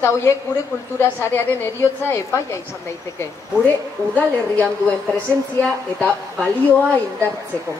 eta hoiek gure kultura sarearen eriotza epaia izan daiteke. Gure udalerrian duen presentzia eta balioa indartzeko.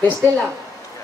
Bestela,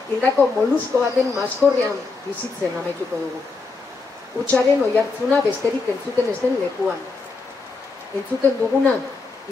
hildako molusko baten maskorrean bizitzen amaituko dugu. Utsaren oihartzuna besterik entzuten ez den lekuan. Entzuten duguna,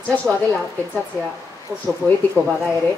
itsasoa dela pentsatzea oso poetiko bada ere,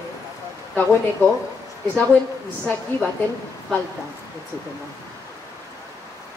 dagoeneko ez dagoen izaki baten falta entzuten da.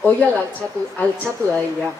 Oia altxatu, altxatu da.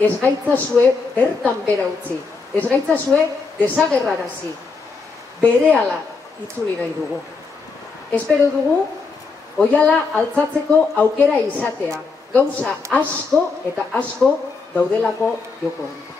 Ez gaitzazue bertan bera utzi. Ez gaitzazue desagerrarazi. Bere ala itzuli nahi dugu. Espero dugu, oiala altzatzeko aukera izatea. Gauza asko eta asko daudelako jokoan.